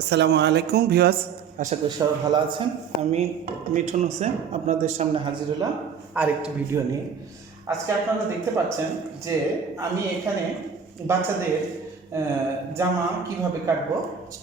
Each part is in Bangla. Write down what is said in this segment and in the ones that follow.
আসসালামু আলাইকুম ভিউয়ার্স, আশা করি সবাই ভালো আছেন। আমি মিঠুন হোসেন, আপনাদের সামনে হাজির হলাম আরেকটি ভিডিও নিয়ে। আজকে আপনারা দেখতে পাচ্ছেন যে আমি এখানে বাচ্চাদের জামা কীভাবে কাটবো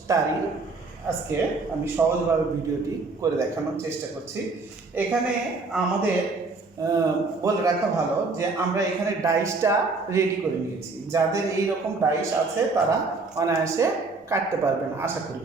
তারই আজকে আমি সহজভাবে ভিডিওটি করে দেখানোর চেষ্টা করছি। এখানে আমাদের বলে রাখা ভালো যে আমরা এখানে ডাইসটা রেডি করে নিয়েছি। যাদের এই রকম ডাইস আছে, তারা অনায়াসে কাটতে পারবেন, আশা করি।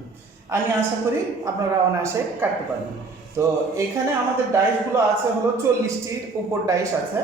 আমি আশা করি আপনারা অনায়াসে কাটতে পারবেন। তো এখানে আমাদের ডাইসগুলো আছে হলো চল্লিশটির উপর ডাইস আছে।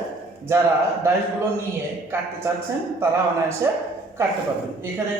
যারা ডাইসগুলো নিয়ে কাটতে চাচ্ছেন, তারা অনায়াসে কাটতে পারবেন। এখানে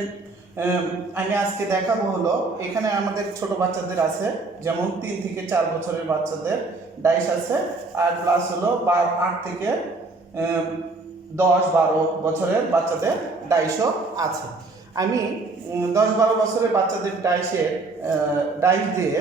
আমি আজকে দেখাবো হলো, এখানে আমাদের ছোট বাচ্চাদের আছে, যেমন তিন থেকে চার বছরের বাচ্চাদের ডাইস আছে, আর প্লাস হলো বা আট থেকে দশ, বারো বছরের বাচ্চাদের ডাইসও আছে। আমি দশ বারো বছরের বাচ্চাদের ডাইসের ডাইস দিয়ে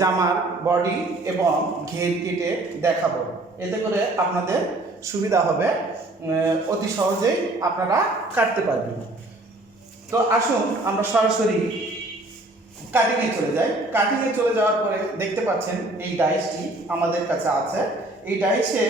জামার বডি এবং ঘের কেটে দেখাবো। এতে করে আপনাদের সুবিধা হবে অতি সহজেই আপনারা কাটতে পারবেন। তো আসুন আমরা সরাসরি কাটিংয়ে চলে যাই। কাটিংয়ে চলে যাওয়ার পরে দেখতে পাচ্ছেন এই ডাইসটি আমাদের কাছে আছে। এই ডাইসে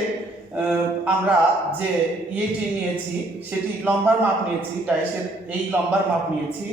আমরা যে ইয়েটি নিয়েছি, সেটি লম্বার মাপ নিয়েছি টাইসের এই লম্বার মাপ নিয়েছি,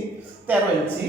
তেরো ইঞ্চি।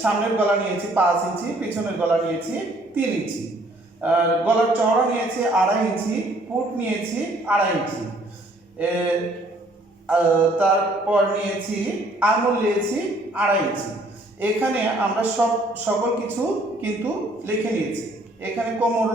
সামনের গলা নিয়েছি পাঁচ ইঞ্চি, পিছনের গলা নিয়েছি তিন ইঞ্চি। গলার চওড়া নিয়েছি আড়াই ইঞ্চি, পুট নিয়েছি আড়াই ইঞ্চি। তারপর নিয়েছি, আঙুল নিয়েছি আড়াই ইঞ্চি। এখানে আমরা সব, সকল কিছু কিন্তু লিখে নিয়েছি। এখানে কোমর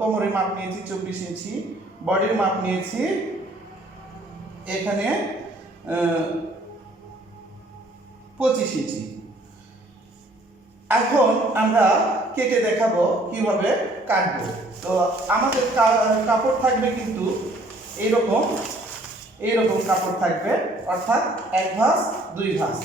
কোমরের মাপ নিয়েছি চব্বিশ ইঞ্চি। বডির মাপ নিয়েছি। এখানে পঁচিশ ইঞ্চি। এখন আমরা কেটে দেখাবো কীভাবে কাটবো। তো আমাদের কাপড় থাকবে কিন্তু এইরকম এইরকম কাপড় থাকবে, অর্থাৎ এক ভাঁজ, দুই ভাঁজ,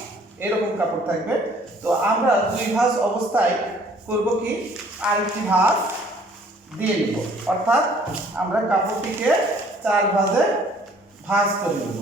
এরকম কাপড় থাকবে। তো আমরা দুই ভাঁজ অবস্থায় করব কি? আরেকটি ভাঁজ দিয়ে নেব অর্থাৎ আমরা কাপড়টিকে চার ভাঁজে ভাঁজ করে নেব।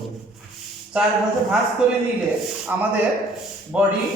চার ভাঁজে ভাঁজ করে নিলে আমাদের বডি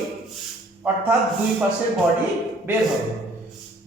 অর্থাৎ দুই পাশের বডি বের হবে।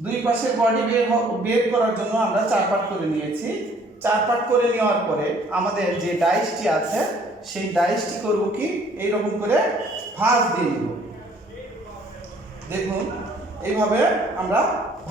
দুই পাশের বডি বের বের করার জন্য আমরা চার পাট করে নিয়েছি। চার পাট করে নেওয়ার পরে আমাদের যে ডাইসটি আছে, সেই ডাইসটি করব কি? এইরকম করে ভাঁজ দিয়ে নেব দেখুন, এইভাবে আমরা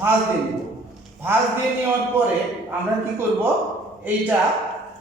ভাঁজ দিয়ে নেব ভাঁজ দিয়ে নেওয়ার পরে আমরা কি করব? এইটা,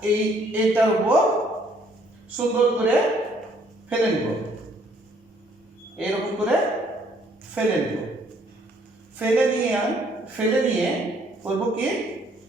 এই, এইটার উপর সুন্দর করে ফেলে নেব। এরকম করে ফেলে নেব। ফেলে নিয়ে ফেলে নিয়ে করব কি?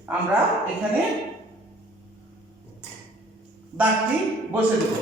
আমরা এখানে দাগটি বসে দেব।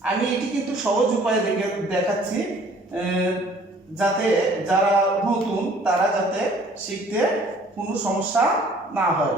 আমি এটি কিন্তু সহজ উপায়ে দেখে দেখাচ্ছি। যাতে যারা নতুন, তারা যাতে শিখতে কোনো সমস্যা না হয়।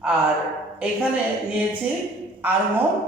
আর এখানে নিয়েছি আলমন্ড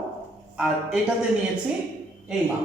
আর এটাতে নিয়েছি এই মাপ।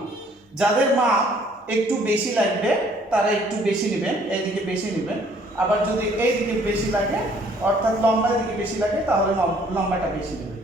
যাদের মাপ একটু বেশি লাগবে, তারা একটু বেশি নেবেন, এইদিকে বেশি নেবেন। আবার যদি এইদিকে বেশি লাগে, অর্থাৎ লম্বার দিকে বেশি লাগে, তাহলে লম- লম্বাটা বেশি নেবেন।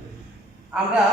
আমরা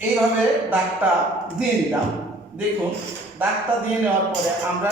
এইভাবে দাগটা দিয়ে নিলাম। দেখুন, দাগটা দিয়ে নেওয়ার পরে আমরা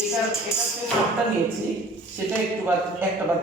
এটা এটা যে মাপটা নিয়েছি, সেটা একটু বার একটা বার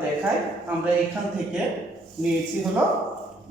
আমরা এখান থেকে নিয়েছি হলো,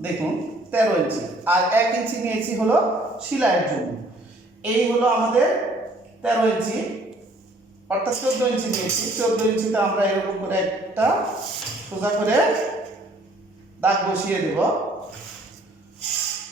দেখুন, তেরো ইঞ্চি। আর এক ইঞ্চি নিয়েছি হলো সেলাইয়ের জন্য। এই হলো আমাদের তেরো ইঞ্চি, অর্থাৎ চোদ্দ ইঞ্চি নিয়েছি। চোদ্দ ইঞ্চিতে আমরা এরকম করে একটা সোজা করে দাগ বসিয়ে দেবো।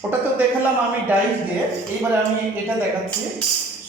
ওটা তো দেখালাম আমি ডাইস দিয়ে। এইবারে আমি এটা দেখাচ্ছি।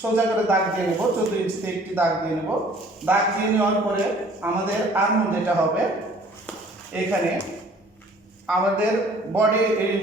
সোজা করে দাগ দিয়ে নেব, চোদ্দ ইঞ্চিতে একটি দাগ দিয়ে নেব। দাগ দিয়ে নেওয়ার পরে আমাদের আর্ম যেটা হবে এখানে আমাদের বডি এই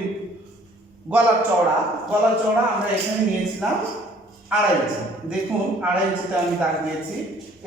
গলার চওড়া। গলার চওড়া আমরা এখানে নিয়েছিলাম আড়াই ইঞ্চি। দেখুন, আড়াই ইঞ্চিতে আমি দাগ দিয়েছি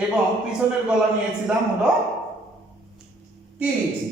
এবং পিছনের গলা নিয়েছিলাম হলো তিন ইঞ্চি।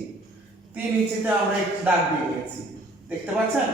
তিন ইঞ্চিতে আমরা একটি দাগ দিয়ে দিয়েছি দেখতে পাচ্ছেন?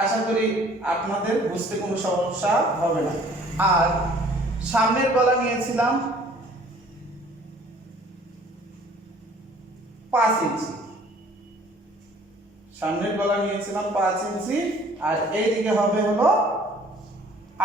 আশা করি আপনাদের বুঝতে কোনো সমস্যা হবে না। আর সামনের গলা নিয়েছিলাম পাঁচ ইঞ্চি। সামনের গলা নিয়েছিলাম পাঁচ ইঞ্চি, আর এইদিকে হবে হলো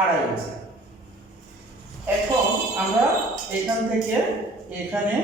আড়াই ইঞ্চি। এখন আমরা এখান থেকে এখানে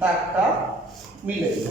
দাগটা মিলে দেব।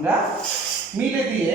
আমরা মিলে দিয়ে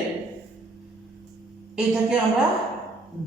এটাকে আমরা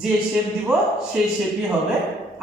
যে শেপ দিব, সেই শেপই হবে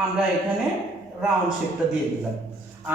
আমরা এখানে রাউন্ড শেপটা দিয়ে দিলাম।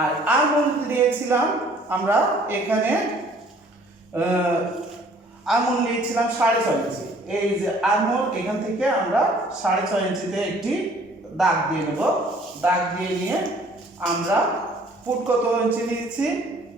আর আলমন্ড দিয়েছিলাম আমরা এখানে আলমন্ড নিয়েছিলাম সাড়ে ছয় ইঞ্চি। এই যে আলমন্ড এখান থেকে আমরা সাড়ে ছয় ইঞ্চিতে একটি দাগ দিয়ে নেব। দাগ দিয়ে নিয়ে আমরা পুট কত ইঞ্চি নিয়েছি?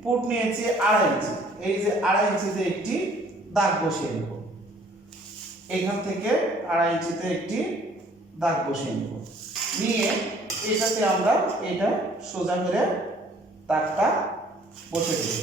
পুট নিয়েছি আড়াই ইঞ্চি। এই যে আড়াই ইঞ্চিতে একটি দাগ বসিয়ে নেব। এখান থেকে আড়াই ইঞ্চিতে একটি দাগ বসিয়ে নেব। নিয়ে এটাতে আমরা এটা সোজা করে দাগটা বসে দেব।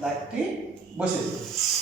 দাগটি বসে দেব।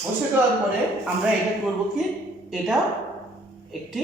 বসে দেওয়ার পরে আমরা এটা করব কি? এটা একটি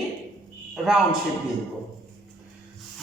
রাউন্ড শেপ দিয়ে দেব।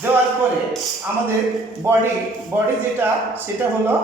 দেওয়ার পরে আমাদের বডি বডি যেটা, সেটা হলো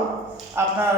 আপনার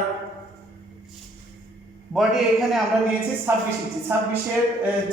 বডি এখানে আমরা নিয়েছি ছাব্বিশ ইঞ্চি। ছাব্বিশের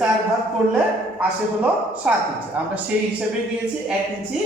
চার ভাগ করলে আসে হলো সাত ইঞ্চি। আমরা সেই হিসেবে নিয়েছি এক ইঞ্চি,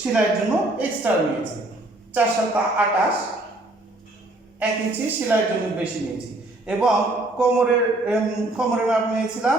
সেলাইয়ের জন্য এক্সট্রা নিয়েছি। চার সাত আটাশ, এক ইঞ্চি সেলাইয়ের জন্য বেশি নিয়েছি। এবং কোমরের কোমরের মাপ নিয়েছিলাম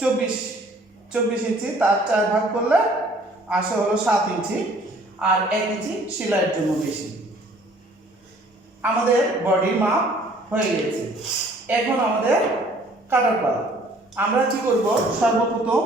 চব্বিশ চব্বিশ ইঞ্চি, তার চার ভাগ করলে আসে হলো সাত ইঞ্চি আর এক ইঞ্চি সেলাইয়ের জন্য বেশি। আমাদের বডির মাপ হয়ে গেছে। এখন আমাদের কাটার পালা। আমরা কি করব? সর্বপ্রথম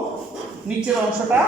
নিচের অংশটা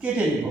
কেটে নিব।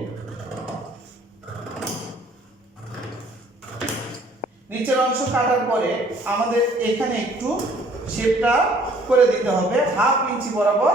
নিচের অংশ কাটার পরে আমাদের এখানে একটু শেপটা করে দিতে হবে। হাফ ইঞ্চি বরাবর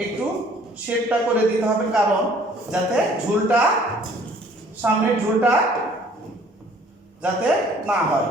একটু শেপটা করে দিতে হবে, কারণ যাতে ঝুলটা, সামনের ঝুলটা যাতে না হয়।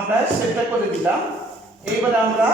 আমরা শেপটা করে দিলাম। এইবারে আমরা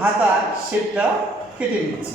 হাতার শেপটা কেটে নিচ্ছি।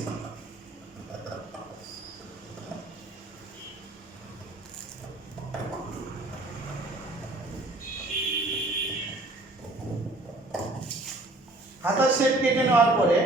হাতার শেপ কেটে নেওয়ার পরে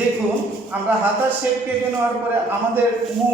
দেখুন, আমরা হাতার শেপ কেটে নেওয়ার পরে আমাদের মু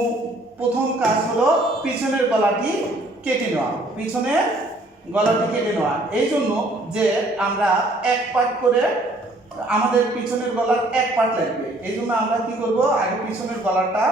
প্রথম কাজ হলো পিছনের গলাটি কেটে নেওয়া, পিছনের গলাটি কেটে নেওয়া। এই জন্য যে আমরা এক পার্ট করে আমাদের পিছনের গলার এক পার্ট লাগবে। এই জন্য আমরা কি করব? আগে পিছনের গলাটা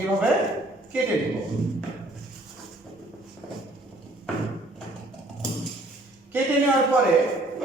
এইভাবে কেটে নেব। কেটে নেওয়ার পরে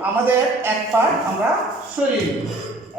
আমাদের এক পার্ট আমরা সরিয়ে নেব।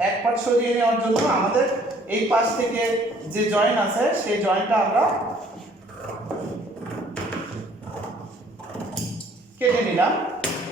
এক পার্ট সরিয়ে নেওয়ার জন্য আমাদের এই পাশ থেকে যে জয়েন্ট আছে, সেই জয়েন্টটা আমরা কেটে নিলাম।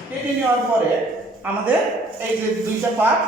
কেটে নেওয়ার পরে আমাদের এই যে দুইটা পার্ট,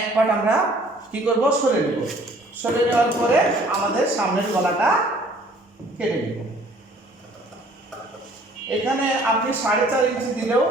এক পার্ট আমরা কি করব? সরে নেব। সরে নেওয়ার পরে আমাদের সামনের গলাটা কেটে নেব। এখানে আপনি সাড়ে চার ইঞ্চি দিলেও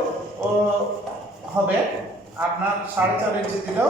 হবে, আপনার সাড়ে চার ইঞ্চি দিলেও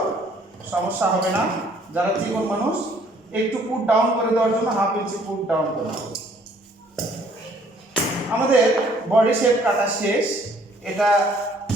সমস্যা হবে না। যারা জীবন মানুষ, একটু পুট ডাউন করে দেওয়ার জন্য হাফ ইঞ্চি পুট ডাউন করে আমাদের বডি শেপ কাটা শেষ। এটা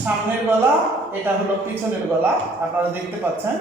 সামনের গলা, এটা হলো পিছনের গলা। আপনারা দেখতে পাচ্ছেন,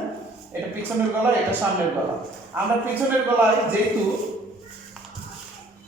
এটা পিছনের গলা, এটা সামনের গলা। আমরা পিছনের গলায় যেহেতু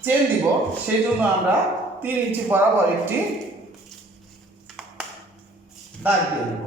চেন দিব, সেই জন্য আমরা তিন ইঞ্চি বরাবর একটি দাগ দিয়ে দেব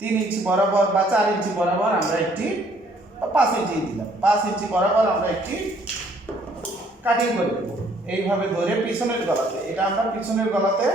তিন ইঞ্চি বরাবর বা চার ইঞ্চি বরাবর আমরা একটি পাঁচ ইঞ্চি দিলাম। পাঁচ ইঞ্চি বরাবর আমরা একটি কাটিং করে দেবো। এইভাবে ধরে পিছনের গলাতে, এটা আমরা পিছনের গলাতে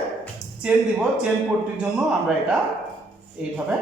চেন দিব চেন পট্টির জন্য আমরা এটা এইভাবে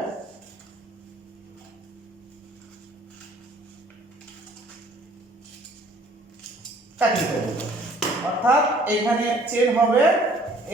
কাটিং করে দেবো। অর্থাৎ এখানে চেন হবে,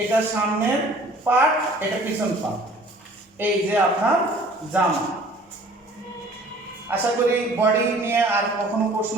এটা সামনের পার্ট এটা পিছন পার্ট এই যে আপনার জামা। আশা করি বডি নিয়ে আর কখনো প্রশ্ন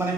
মানে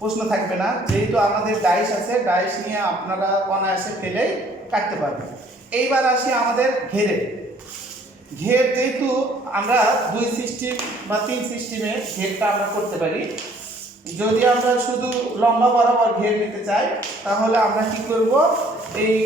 প্রশ্ন থাকবে না। যেহেতু আমাদের ডাইস আছে, ডাইস নিয়ে আপনারা অনায়াসে ফেলেই কাটতে পারবেন। এইবার আসি আমাদের ঘেরে। ঘের যেহেতু আমরা দুই সিস্টেম বা তিন সিস্টেমে ঘেরটা আমরা করতে পারি, যদি আমরা শুধু লম্বা বরাবর ঘের নিতে চাই, তাহলে আমরা কি করব? এই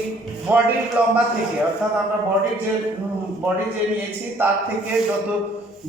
বডির লম্বা থেকে, অর্থাৎ আমরা বডির যে বডি যে নিয়েছি, তার থেকে যত,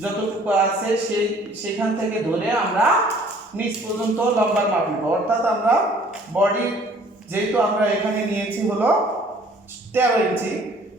যতটুকু আছে সেই, সেখান থেকে ধরে আমরা নিচ পর্যন্ত লম্বার মাপ নেব। অর্থাৎ আমরা বডি যেহেতু আমরা এখানে নিয়েছি হলো তেরো ইঞ্চি।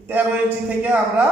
তেরো ইঞ্চি থেকে আমরা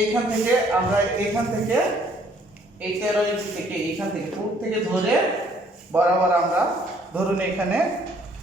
এইখান থেকে, আমরা এইখান থেকে, এই তেরো ইঞ্চি থেকে এইখান থেকে টুট থেকে ধরে বরাবর আমরা ধরুন এখানে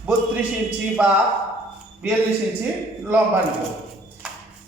বত্রিশ ইঞ্চি বা বিয়াল্লিশ ইঞ্চি লম্বা নেব।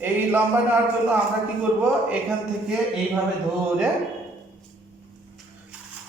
এই লম্বা নেওয়ার জন্য আমরা কি করব? এখান থেকে এইভাবে ধরে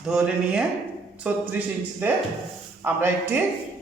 ধরে নিয়ে ছত্রিশ ইঞ্চিতে আমরা একটি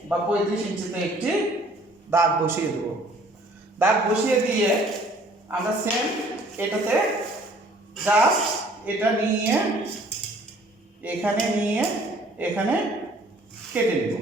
বা পঁয়ত্রিশ ইঞ্চিতে একটি দাগ বসিয়ে দেবো। দাগ বসিয়ে দিয়ে আমরা সেম এটাতে জাস্ট এটা নিয়ে, এখানে নিয়ে, এখানে কেটে নেব।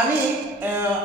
আমি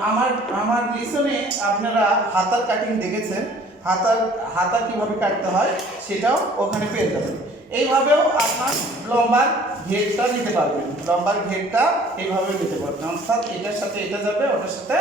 আমার আমার লিসনে আপনারা হাতার কাটিং দেখেছেন। হাতার, হাতা কীভাবে কাটতে হয় সেটাও ওখানে পেয়ে যাবেন। এইভাবেও আপনার লম্বার ঘেরটা নিতে পারবেন। লম্বার ঘেরটা এইভাবে নিতে পারবেন। অর্থাৎ এটার সাথে এটা যাবে, ওটার সাথে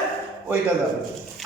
ওইটা যাবে।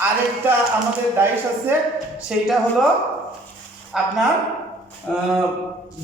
আরেকটা আমাদের ডাইস আছে, সেইটা হলো আপনার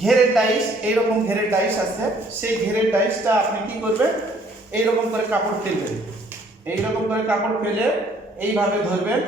ঘেরের ডাইস এইরকম ঘেরের ডাইস আছে। সেই ঘেরের ডাইসটা আপনি কি করবেন? এইরকম করে কাপড় ফেলবেন এইরকম করে কাপড় ফেলে এইভাবে ধরবেন।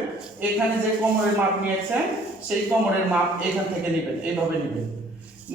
এখানে যে কোমরের মাপ নিয়েছেন, সেই কোমরের মাপ এখান থেকে নেবেন, এইভাবে নেবেন।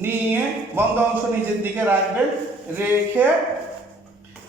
নিয়ে বন্ধ অংশ নিজের দিকে রাখবেন, রেখে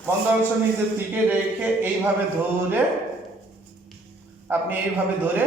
বন্ধ অংশ নিজের দিকে রেখে এইভাবে ধরে, আপনি এইভাবে ধরে,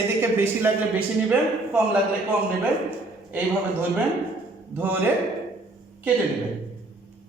এদিকে বেশি লাগলে বেশি নেবেন, কম লাগলে কম নেবেন, এইভাবে ধরবেন, ধরে কেটে নেবেন।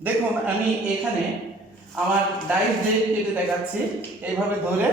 দেখুন, আমি এখানে আমার ডাইভ দিয়ে কেটে দেখাচ্ছি, এইভাবে ধরে।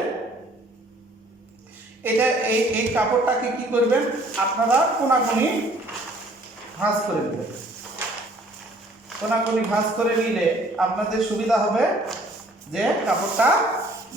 এটা এই এই কাপড়টাকে কি করবেন? আপনারা কোনাকুনি ভাঁজ করে নেবেন। কোনাকুনি ভাঁজ করে নিলে আপনাদের সুবিধা হবে যে কাপড়টা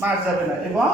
মার যাবে না এবং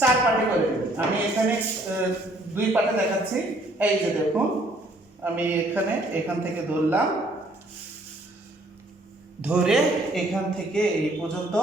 চার পাটে করে দেবেন। আমি এখানে দুই পাটে দেখাচ্ছি। এই যে দেখুন, আমি এখানে এখান থেকে ধরলাম। ধরে এখান থেকে এই পর্যন্ত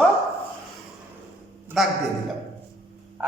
দাগ দিয়ে দিলাম।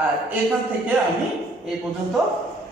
আর এখান থেকে আমি এই পর্যন্ত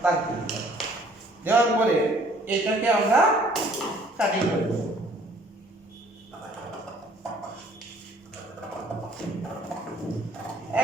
দাগ দিয়ে দিলাম। দেওয়ার পরে এটাকে আমরা কাটিং করে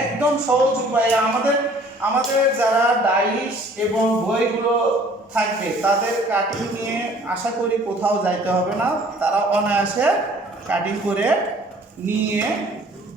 একদম সহজ উপায়ে। আমাদের আমাদের যারা ডাইস এবং বইগুলো থাকবে, তাদের কাটিং নিয়ে আশা করি কোথাও যাইতে হবে না। তারা অনায়াসে কাটিং করে নিয়ে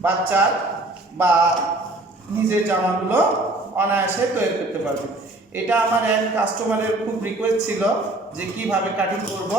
বাচ্চার বা নিজের জামাগুলো অনায়াসে তৈরি করতে পারবে। এটা আমার এক কাস্টমারের খুব রিকোয়েস্ট ছিল যে কীভাবে কাটিং করব,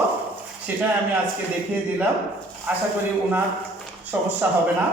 সেটা আমি আজকে দেখিয়ে দিলাম। আশা করি ওনার সমস্যা হবে না।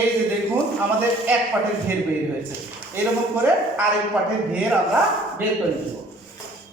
এই যে দেখুন, আমাদের এক পাটের ঘের বের হয়েছে। এরকম করে আরেক পাটের ঘের আমরা বের করে দেব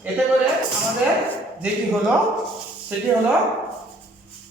এতে করে আমাদের যেটি হলো, সেটি হলো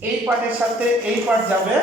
এই পার্টের সাথে এই পার্ট যাবে।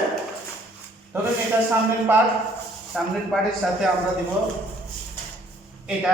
ধরুন এটা সামনের পাট সামনের পাটের সাথে আমরা দিব এটা।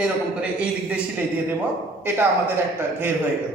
এইরকম করে এই দিক দিয়ে সিলাই দিয়ে দেব। এটা আমাদের একটা ঘের হয়ে গেল।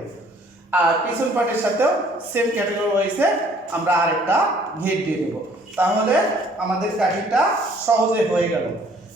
আর পিছন পার্টের সাথেও সেম ক্যাটাগরি ওয়াইজে আমরা আরেকটা ঘের দিয়ে দেব। তাহলে আমাদের কাটিংটা সহজে হয়ে গেল।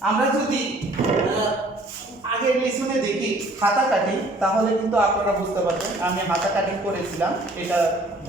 আমরা যদি আগের লিসনে দেখি হাতা কাটিং, তাহলে কিন্তু আপনারা বুঝতে পারবেন। আমি হাতা কাটিং করেছিলাম, এটা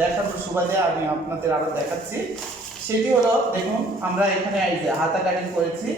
দেখানোর সুবাদে আমি আপনাদের আরও দেখাচ্ছি। সেটি হলো, দেখুন, আমরা এখানে এই যে হাতা কাটিং করেছি।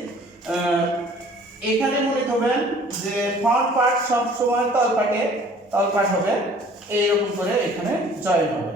এখানে মনে করবেন যে ফ্রন্ট পার্ট সব সময় তল পাটে তল পাট হবে। এইরকম করে এখানে জয়েন হবে।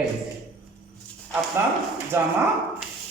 এই আপনার জামা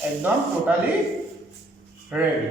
একদম টোটালি রেডি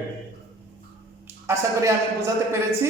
আশা করি আমি বোঝাতে পেরেছি।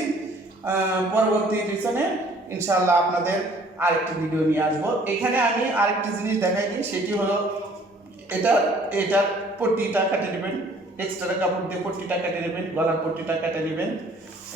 পরবর্তী পিছনে ইনশাল্লাহ আপনাদের আরেকটি ভিডিও নিয়ে আসব। এখানে আমি আরেকটি জিনিস দেখাইনি, সেটি হলো এটা এটার পট্টিটা কেটে নেবেন। এক্সট্রা কাপড় দিয়ে পট্টিটা কেটে নেবেন, গলার পট্টিটা কেটে নেবেন।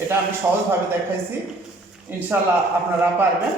এটা আমি সহজভাবে দেখাইছি। ইনশাল্লাহ আপনারা পারবেন।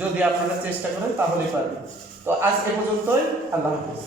যদি আপনারা চেষ্টা করেন তাহলেই পারবেন। তো আজকে পর্যন্তই, আল্লাহ হাফিজ।